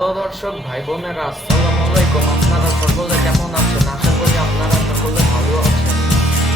দর্শক ভাই বোনেরা আসসালামু আলাইকুম। আপনারা সকলে কেমন আছেন? আশা করি আপনারা সকলে ভালো আছেন।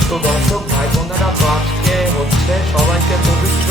তো দর্শক ভাই বোনেরা তো আজকে হচ্ছে সবাইকে পবিত্র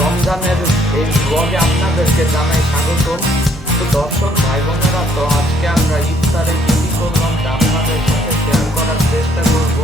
রমজানের এই ব্লগে আপনাদেরকে জানাই স্বাগত। তো দর্শক ভাই বোনেরা তো আজকে আমরা ইফতারে কি করলাম তা আপনাদের সাথে শেয়ার করার চেষ্টা করব।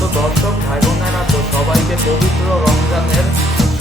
তো দর্শক ভাই বোনেরা তো সবাইকে পবিত্র রমজানের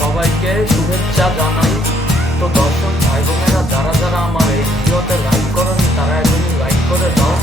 সবাইকে শুভেচ্ছা জানাই। তো দর্শক, ভাই বোনেরা, যারা যারা আমার এই ভিডিওতে লাইক করেনি, তারা এখনই লাইক করে দাও।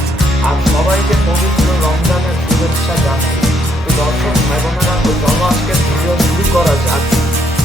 আর সবাইকে পবিত্র রমজানের শুভেচ্ছা জানাই। তো দর্শক, ভাই বোনেরা, তো চলো আজকে ভিডিও শুরু করা যাক।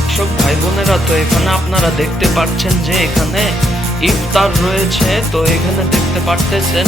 দর্শক, ভাই বোনেরা, তো এখানে আপনারা দেখতে পাচ্ছেন যে এখানে ইফতার রয়েছে। তো এখানে দেখতে পারতেছেন,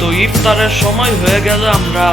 তো ইফতারের সময় হয়ে গেলে আমরা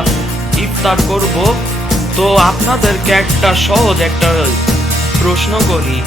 ইফতার করব। তো আপনাদেরকে একটা সহজ একটা প্রশ্ন করি।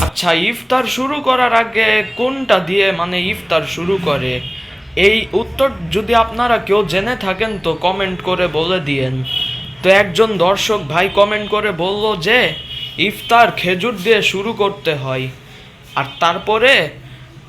আচ্ছা ইফতার শুরু করার আগে কোনটা দিয়ে মানে ইফতার শুরু করে? এই উত্তর যদি আপনারা কেউ জেনে থাকেন তো কমেন্ট করে বলে দিয়েন। তো একজন দর্শক ভাই কমেন্ট করে বলল যে, ইফতার খেজুর দিয়ে শুরু করতে হয়। আর তারপরে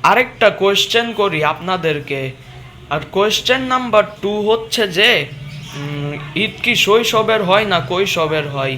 আরেকটা কোয়েশ্চেন করি আপনাদেরকে। আর কোয়েশ্চেন নাম্বার টু হচ্ছে যে ঈদ কি শৈশবের হয় না কৈশবের হয়?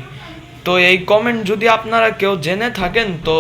তো এই কমেন্ট যদি আপনারা কেউ জেনে থাকেন, তো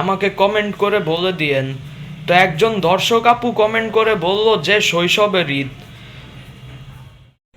আমাকে কমেন্ট করে বলে দিয়েন। তো একজন দর্শক আপু কমেন্ট করে বলল যে, শৈশবের ঈদ।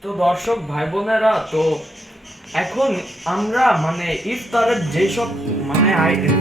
তো দর্শক ভাই বোনেরা তো এখন আমরা মানে ইফতারের যেসব মানে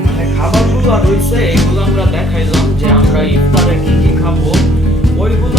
মানে খাবারগুলো রয়েছে, এগুলো আমরা দেখাইলাম যে আমরা ইফতারে কি কি খাব। ওইগুলো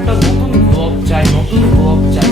একটা নতুন ব্লগ চাই, নতুন ব্লগ চাই।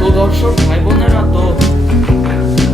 তো দর্শক ভাই বোনেরা তো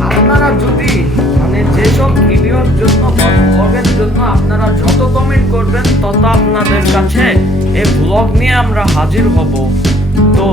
আপনারা যদি মানে যেসব ভিডিওর জন্য ব্লগের জন্য আপনারা যত কমেন্ট করবেন, তত আপনাদের কাছে এই ব্লগ নিয়ে আমরা হাজির হব। তো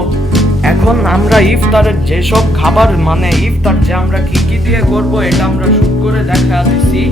এখন আমরা ইফতারের যেসব খাবার মানে ইফতার যে আমরা কি কি দিয়ে করব, এটা আমরা শুট করে দেখা দিছি।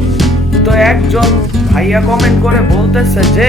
তো একজন ভাইয়া কমেন্ট করে বলতেছে যে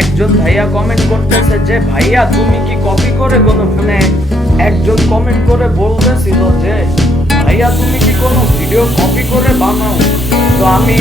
একজন ভাইয়া কমেন্ট করতেছে যে, ভাইয়া, তুমি কি কপি করে কোনো মানে একজন কমেন্ট করে বলতেছিল যে, ভাইয়া, তুমি কি কোনো ভিডিও কপি করে বানাও? তো আমি,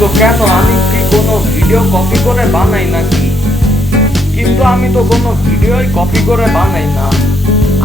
তো কেন? আমি কি কোনো ভিডিও কপি করে বানাই নাকি? কিন্তু আমি তো কোনো ভিডিওই কপি করে বানাই না।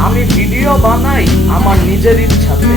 আমি ভিডিও বানাই আমার নিজের ইচ্ছাতে।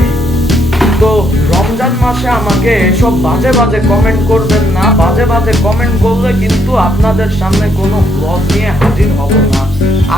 তো রমজান মাসে আমাকে এসব বাজে বাজে কমেন্ট করবেন না। বাজে বাজে কমেন্ট করলে কিন্তু আপনাদের সামনে কোনো ব্লগ নিয়ে হাজির হব না।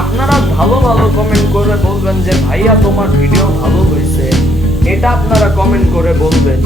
আপনারা ভালো ভালো কমেন্ট করে বলবেন যে, ভাইয়া, তোমার ভিডিও ভালো হয়েছে। এটা আপনারা কমেন্ট করে বলবেন।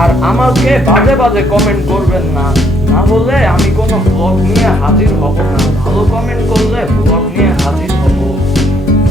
আর আমাকে বাজে বাজে কমেন্ট করবেন না। না হলে আমি কোনো ব্লগ নিয়ে হাজির হব না। ভালো কমেন্ট করলে ব্লগ নিয়ে হাজির হব।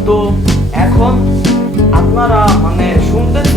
তো এখন আপনারা মানে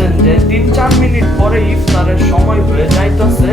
শুনতেছেন যে তিন চার মিনিট পরে ইফতারের সময় হয়ে যাইতেছে।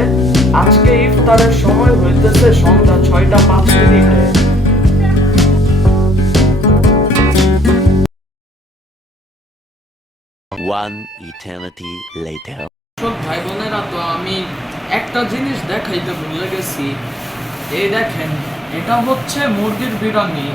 আজকে ইফতারের সময় হইতেছে সন্ধ্যা ছয়টা পাঁচ মিনিটে। One eternity later. সব ভাই বোনেরা তো আমি একটা জিনিস দেখাইতে ভুলে গেছি। এই দেখেন এটা হচ্ছে মুরগির বিরিয়ানি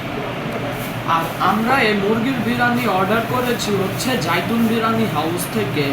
আর আমরা এই মুরগির বিরিয়ানি অর্ডার করেছি হচ্ছে জাইতুন বিরিয়ানি হাউস থেকে।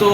তো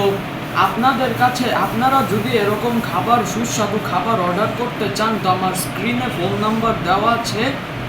আপনাদের কাছে আপনারা যদি এরকম খাবার সুস্বাদু খাবার অর্ডার করতে চান তো আমার স্ক্রিনে ফোন নাম্বার দেওয়া আছে।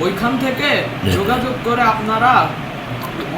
ওইখান থেকে যোগাযোগ করে আপনারা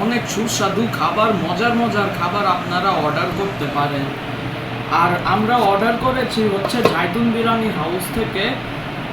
অনেক সুস্বাদু খাবার মজার মজার খাবার আপনারা অর্ডার করতে পারেন। আর আমরা অর্ডার করেছি হচ্ছে জাইতুন বিরিয়ানি হাউস থেকে।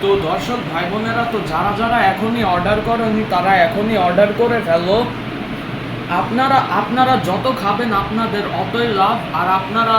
তো দর্শক ভাই বোনেরা তো যারা যারা এখনই অর্ডার করেনি, তারা এখনই অর্ডার করে ফেলো। আপনারা আপনারা যত খাবেন আপনাদের অতই লাভ, আর আপনারা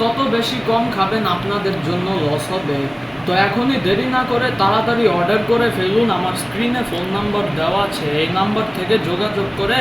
তত বেশি কম খাবেন আপনাদের জন্য লস হবে। তো এখনই দেরি না করে তাড়াতাড়ি অর্ডার করে ফেলুন। আমার স্ক্রিনে ফোন নাম্বার দেওয়া আছে। এই নাম্বার থেকে যোগাযোগ করে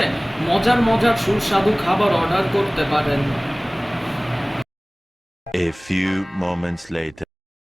মজার মজার সুস্বাদু খাবার অর্ডার করতে পারেন। A few moments later.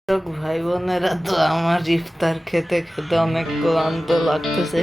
দর্শক ভাই বোনেরা তো আমার ইফতার খেতে খেতে অনেক ক্লান্ত লাগতেছে।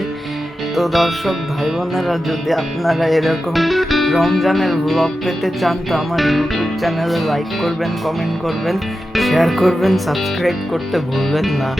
তো দর্শক ভাই বোনেরা যদি আপনারা এরকম রমজানের ব্লগ পেতে চান, তো আমার ইউটিউব চ্যানেলে লাইক করবেন কমেন্ট করবেন শেয়ার করবেন সাবস্ক্রাইব করতে ভুলবেন না।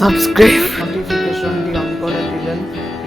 সাবস্ক্রাইব নোটিফিকেশন নোটিফিকেশনটি অন করে দিবেন,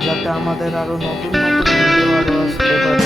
যাতে আমাদের আরও নতুন নতুন ভিডিও আরও আসতে পারে।